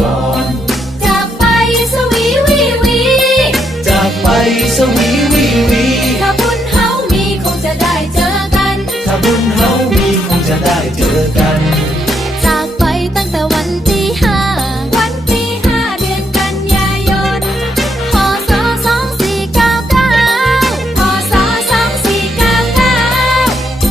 วอนจากไปสวีวีวีจากไปสวีวีวีถ้าบุญเฮามีคงจะได้เจอกัน ถ้าบุญเฮามีคงจะได้เจอกัน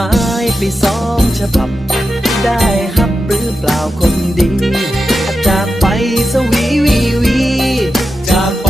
ม้ไปสองฉบับ ได้ฮับหรือเปล่าคนดี จากไปสวีวีวี จากไป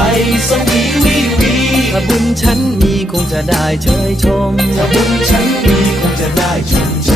สวีวีวีถ้าบุญฉันมีคงจะได้เชยชมถ้าบุญฉันมีคงจะได้ชมเช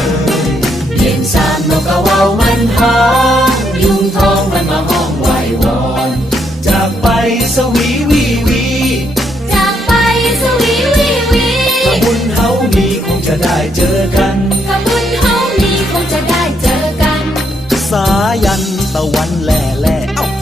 ยเพียงสามนกกระว่าวมันหา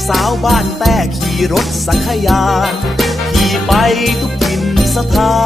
สาวบ้านแต่ขี่รถสังขยาขี่ไปทุกถิ่นสถา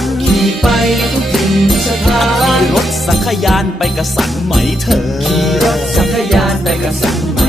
นขี่ไปทุกถิ่นสถานขี่รถสังขยานไปกระสันไหมเธอขี่รถสังขยานไปกระสันไหม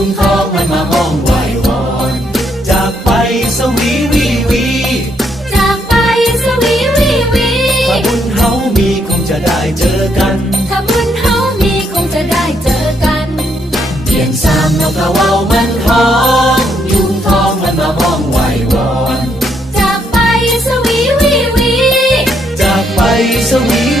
isso, a.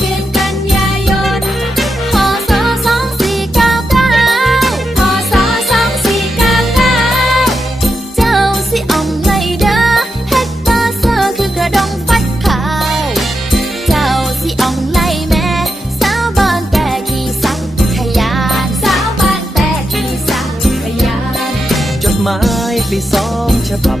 ไปสองฉบับ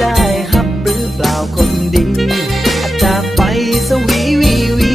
ได้ฮับหรือเปล่าคนดีจากไปสวีวีวี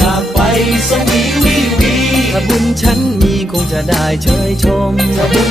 จากไปสวีวีวีถ้าบุญฉันมีคงจะได้เชยชมถ้าบุญ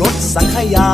รถสังขยา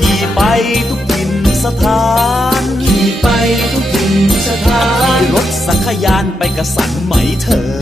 ขี่ไปทุกถิ่นสถานขี่ไปทุกถิ่นสถานขี่รถสังขยานไปกระสันไหมเธอ